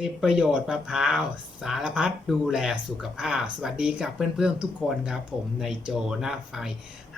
สิบประโยชน์มะพร้าว สารพัดดูแลสุขภาพ สวัสดีกับเพื่อนๆทุกคนครับ ผมในโจหน้าไฟ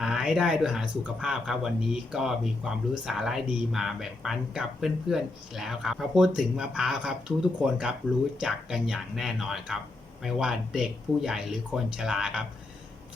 หายได้ด้วยหาสุขภาพครับวันนี้ก็มีความรู้สาระดีมาแบ่งปันกับเพื่อนๆอีกแล้วครับพอพูดถึงมะพร้าวครับทุกๆคนครับรู้จักกันอย่างแน่นอนครับ ไม่ว่าเด็กผู้ใหญ่หรือคนชราครับ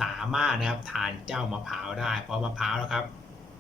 สามารถนะครับทานเจ้ามะพร้าวได้เพราะมะพร้าวนะครับ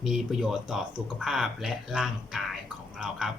มีประโยชน์ต่อสุขภาพและร่างกายของเราครับ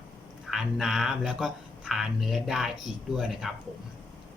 ทานน้ำแล้วก็ ทานเนื้อได้อีกด้วยนะครับผม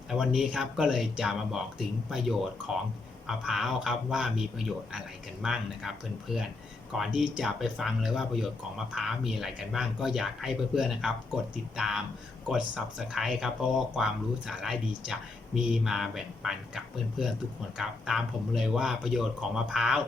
แต่วันนี้ครับก็เลยจะมาบอกถึงประโยชน์ของมะพร้าวครับว่ามีประโยชน์อะไรกันบ้างนะครับเพื่อนๆ ก่อนที่จะไปฟังเลยว่าประโยชน์ของมะพร้าวมีอะไรกันบ้าง ก็อยากให้เพื่อนๆนะครับ กดติดตาม กด subscribe ครับเพราะว่าความรู้สาระดีจะมีมาแบ่งปันกับเพื่อนๆทุกคนครับ ตามผมเลยว่าประโยชน์ของมะพร้าว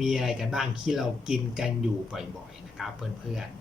มีอะไรกันบ้างที่เรากินกันอยู่บ่อยๆนะครับเพื่อนๆ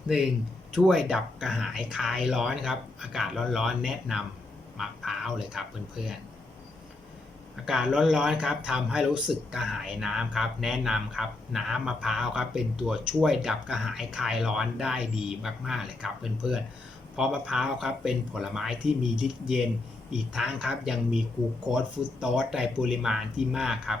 1. ช่วยดับกระหายคลายร้อนครับ อากาศร้อนๆแนะนำมะพร้าวเลยครับเพื่อนๆอากาศร้อนๆครับทำให้รู้สึกกระหายน้ำครับ แนะนำครับน้ำมะพร้าวครับเป็นตัวช่วยดับกระหายคลายร้อนได้ดีมากๆเลยครับเพื่อนๆเพราะมะพร้าวครับเป็นผลไม้ที่มีฤทธิ์เย็นอีกทั้งครับยังมีกลูโคสฟุตโตสในปริมาณที่มากครับ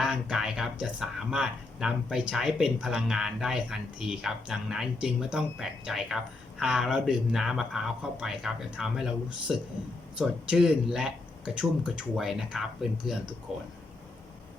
ร่างกายครับจะสามารถนำไปใช้เป็นพลังงานได้ทันทีครับดังนั้นจึงไม่ต้องแปลกใจครับ หากเราดื่มน้ำมะพร้าวเข้าไปครับจะทำให้เรารู้สึกสดชื่นและกระชุ่มกระชวยนะครับเพื่อนๆทุกคน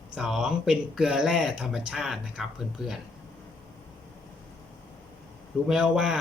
2. เป็นเกลือแร่ธรรมชาตินะครับเพื่อนๆรู้ไหมว่า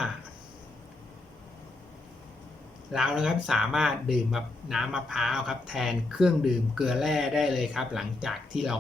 เรานะครับสามารถดื่มน้ำมะพร้าวครับ แทนเครื่องดื่มเกลือแร่ได้เลยครับ หลังจากที่เรา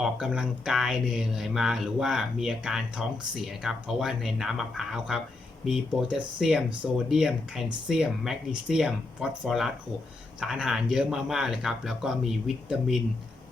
ออกกำลังกายเหนื่อยมา หรือว่ามีอาการท้องเสียครับ เพราะว่าในน้ำมะพร้าวครับ มีโพแทสเซียม โซเดียม แคลเซียม แมกนีเซียม ฟอสฟอรัสโอสารอาหารเยอะมากๆเลยครับ แล้วก็มีวิตามิน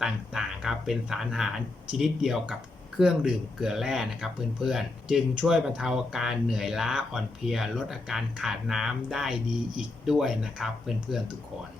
ต่างๆครับ เป็นสารอาหารชนิดเดียวกับ เครื่องดื่มเกลือแร่นะครับเพื่อนๆ จึงช่วยบรรเทาอาการเหนื่อยล้าอ่อนเพลีย ลดอาการขาดน้ำได้ดีอีกด้วยนะครับเพื่อนๆทุกคน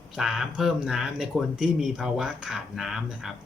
3. เพิ่มน้ำในคนที่มีภาวะขาดน้ำนะครับ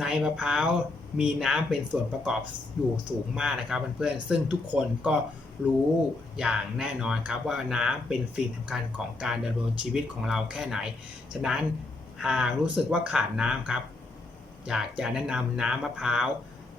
ในมะพร้าวมีน้ำเป็นส่วนประกอบอยู่สูงมากนะครับเพื่อนๆซึ่งทุกคนก็รู้อย่างแน่นอนครับว่าน้ำเป็นสิ่งสำคัญของการดำรงชีวิตของเราแค่ไหน ฉะนั้นหากรู้สึกว่าขาดน้ำครับ อยากจะแนะนำน้ำมะพร้าว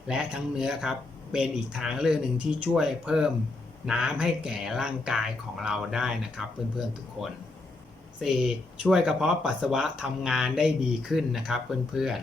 และทั้งเนื้อครับ เป็นอีกทางเลือกหนึ่งที่ช่วยเพิ่มน้ำให้แก่ร่างกายของเราได้นะครับ เพื่อนๆทุกคน 4. ช่วยกระเพาะปัสสาวะทำงานได้ดีขึ้นนะครับเพื่อน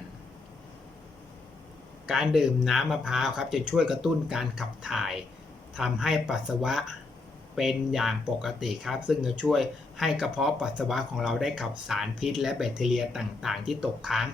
ๆ การดื่มน้ำมะพร้าวครับจะช่วยกระตุ้นการขับถ่ายทำให้ปัสสาวะเป็นอย่างปกติครับ ซึ่งจะช่วยให้กระเพาะปัสสาวะของเราได้ขับสารพิษ และแบคทีเรียต่างๆ ที่ตกค้าง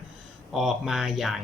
ออกมาอย่าง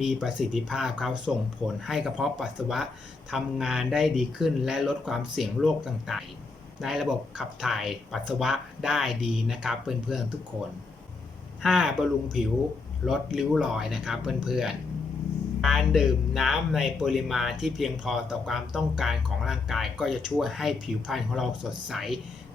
มีประสิทธิภาพครับส่งผลให้กระเพาะปัสสาวะทำงานได้ดีขึ้น และลดความเสี่ยงโรคต่างๆ ในระบบขับถ่ายปัสสาวะได้ดีนะครับเพื่อนๆทุกคน 5. บำรุงผิวลดริ้วรอยนะครับเพื่อนๆ การดื่มน้ำในปริมาณที่เพียงพอต่อความต้องการของร่างกายก็จะช่วยให้ผิวพรรณของเราสดใส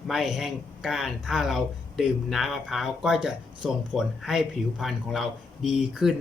ไม่แห้งก้าน ถ้าเราดื่มน้ำมะพร้าวก็จะส่งผลให้ผิวพรรณของเราดีขึ้น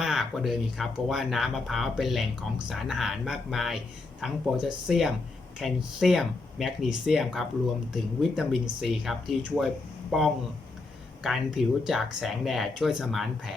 มากกว่าเดิมอีกครับ เพราะว่าน้ำมะพร้าวเป็นแหล่งของสารอาหารมากมาย ทั้งโพแทสเซียม แคลเซียม แมกนีเซียมครับ รวมถึงวิตามินซีครับ ที่ช่วยป้องกันผิวจากแสงแดด ช่วยสมานแผล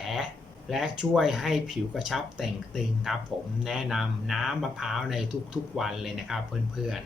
และช่วยให้ผิวกระชับแต่งตึงครับผมแนะนำน้ำมะพร้าวในทุกๆวันเลยนะครับเพื่อน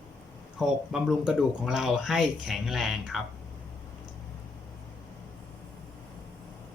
ๆ 6. บำรุงกระดูกของเราให้แข็งแรงครับ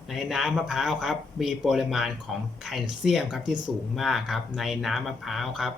ในน้ำมะพร้าวครับ มีปริมาณของแคลเซียมครับที่สูงมากครับ ในน้ำมะพร้าวครับ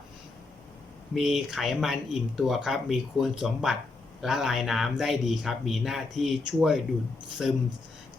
มีไขมันอิ่มตัวครับ มีคุณสมบัติละลายน้ำได้ดีครับ มีหน้าที่ช่วยดูดซึม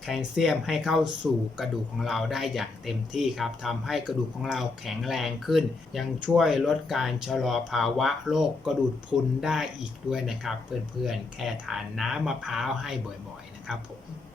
แคลเซียมให้เข้าสู่กระดูกของเราได้อย่างเต็มที่ครับทำให้กระดูกของเราแข็งแรงขึ้น ยังช่วยลดการชะลอภาวะโรคกระดูกพรุนได้อีกด้วยนะครับ เพื่อนๆ แค่ทานน้ำมะพร้าวให้บ่อยๆ นะครับผม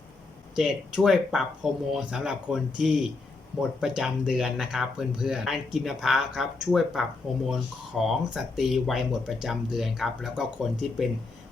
7. ช่วยปรับฮอร์โมนสำหรับคนที่หมดประจำเดือนนะครับเพื่อนๆการกินมะพร้าวครับช่วยปรับฮอร์โมนของสตรีวัยหมดประจำเดือนครับแล้วก็คนที่เป็น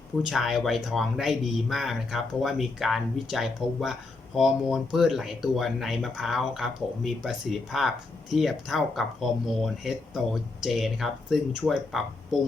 ผู้ชายวัยทองได้ดีมากนะครับ เพราะว่ามีการวิจัยพบว่าฮอร์โมนพืชหลายตัวในมะพร้าวครับผมมีประสิทธิภาพเทียบเท่ากับฮอร์โมนเฮสโตรเจนครับซึ่งช่วยปรับปรุง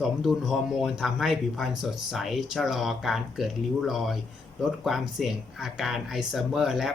สมดุลฮอร์โมนทำให้ผิวพรรณสดใส ชะลอการเกิดริ้วรอย ลดความเสี่ยงอาการไอซ์เมอร์ และ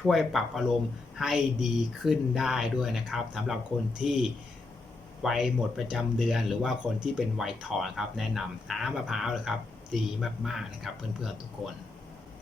ช่วยปรับอารมณ์ให้ดีขึ้นได้ด้วยนะครับสำหรับคนที่วัยหมดประจำเดือน หรือว่าคนที่เป็นวัยทองครับ แนะนำน้ำมะพร้าวเลยครับ ดีมากๆนะครับเพื่อนๆทุกคน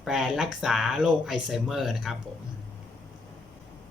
แปลรักษาโรคไอซ์เมอร์นะครับผม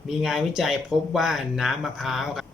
มีงานวิจัยพบว่าน้ำมะพร้าวครับ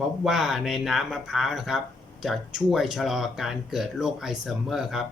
พบว่าในน้ำมะพร้าวนะครับ จะช่วยชะลอการเกิดโรคไอซ์เมอร์ครับ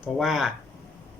เพราะว่า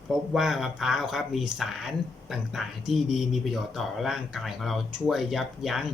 พบว่ามะพร้าวครับมีสารต่างๆ ที่ดีมีประโยชน์ต่อร่างกายของเราช่วยยับยั้ง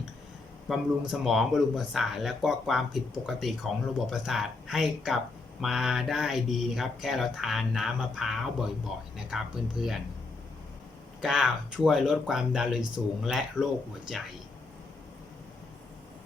บำรุงสมองบำรุงประสาท และก็ความผิดปกติของระบบประสาทให้กลับมาได้ดีนะครับ แค่เราทานน้ำมะพร้าวบ่อยๆนะครับเพื่อนๆ 9. ช่วยลดความดันโลหิตสูงและโรคหัวใจ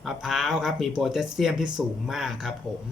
มะพร้าวครับมีโพแทสเซียมที่สูงมากครับผม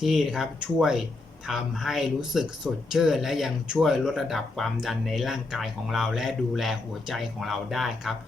ที่นะครับช่วยทำให้รู้สึกสดชื่นและยังช่วยลดระดับความดันในร่างกายของเรา และดูแลหัวใจของเราได้ครับ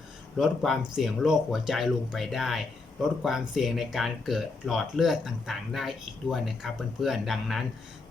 ลดความเสี่ยงโรคหัวใจลงไปได้ ลดความเสี่ยงในการเกิดหลอดเลือดต่างๆ ได้อีกด้วยนะครับเพื่อนๆดังนั้น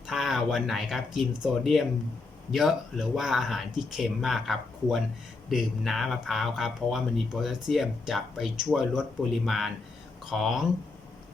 ถ้าวันไหนครับกินโซเดียม เยอะหรือว่าอาหารที่เค็มมากครับ ควรดื่มน้ำมะพร้าวครับ เพราะว่ามันมีโพแทสเซียมจะไปช่วยลดปริมาณของ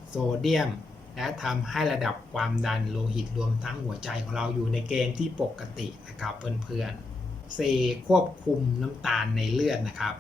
โซเดียม และทำให้ระดับความดันโลหิตรวมทั้งหัวใจของเราอยู่ในเกณฑ์ที่ปกตินะครับเพื่อนๆ 4. ควบคุมน้ำตาลในเลือดนะครับ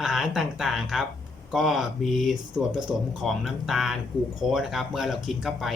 อาหารต่างๆครับ ก็มีส่วนผสมของน้ำตาลกลูโคสนะครับ เมื่อเรากินเข้าไป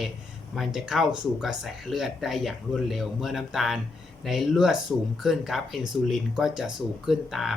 มันจะเข้าสู่กระแสเลือดได้อย่างรวดเร็ว เมื่อน้ำตาลในเลือดสูงขึ้นครับอินซูลินก็จะสูงขึ้นตาม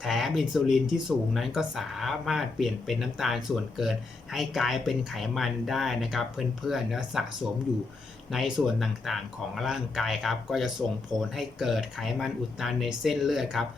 แถมอินซูลินที่สูงนั้นก็สามารถเปลี่ยนเป็นน้ำตาลส่วนเกิน ให้กลายเป็นไขมันได้นะครับเพื่อนๆและสะสมอยู่ในส่วนต่างๆของร่างกายครับ ก็จะส่งผลให้เกิดไขมันอุดตันในเส้นเลือดครับ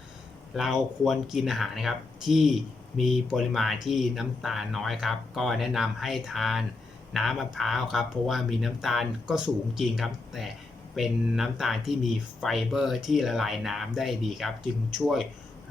เราควรกินอาหารนะครับที่มีปริมาณที่น้ำตาลน้อยครับ ก็แนะนำให้ทาน น้ำมะพร้าวครับ เพราะว่ามีน้ำตาลก็สูงจริงครับ แต่เป็นน้ำตาลที่มีไฟเบอร์ที่ละลายน้ำได้ดีครับ จึงช่วย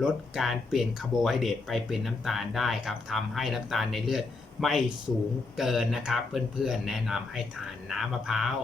ลดการเปลี่ยนคาร์โบไฮเดรตไปเป็นน้ำตาลได้ครับทำให้น้ำตาลในเลือดไม่สูงเกินนะครับ เพื่อนๆ แนะนำให้ทานน้ำมะพร้าว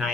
ใน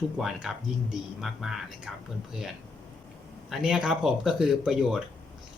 ทุกๆวันครับยิ่งดีมากๆเลยครับเพื่อนๆ อันนี้ครับผมก็คือประโยชน์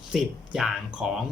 10 อย่างของ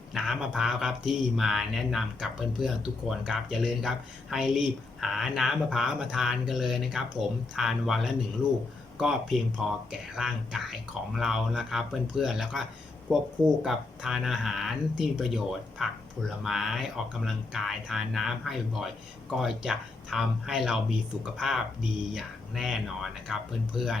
น้ำมะพร้าวครับที่มาแนะนำกับเพื่อนๆทุกคนครับอย่าลืมครับ ให้รีบหาน้ำมะพร้าวมาทานกันเลยนะครับ ผมทานวันละหนึ่งลูก ก็เพียงพอแก่ร่างกายของเรานะครับ เพื่อนๆแล้วก็ควบคู่กับทานอาหารที่มีประโยชน์ผัก ลไม้ออกกำลังกายทานน้ำให้บ่อยๆก็จะทำให้เรามีสุขภาพดีอย่างแน่นอนนะครับเพื่อน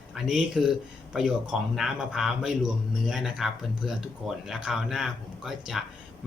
ๆ อันนี้คือประโยชน์ของน้ำมะพร้าวไม่รวมเนื้อนะครับเพื่อนๆทุกคนและคราวหน้าผมก็จะ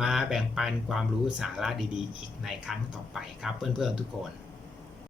มาแบ่งปันความรู้สาระดีๆ อีกในครั้งต่อไปครับเพื่อนๆทุกคน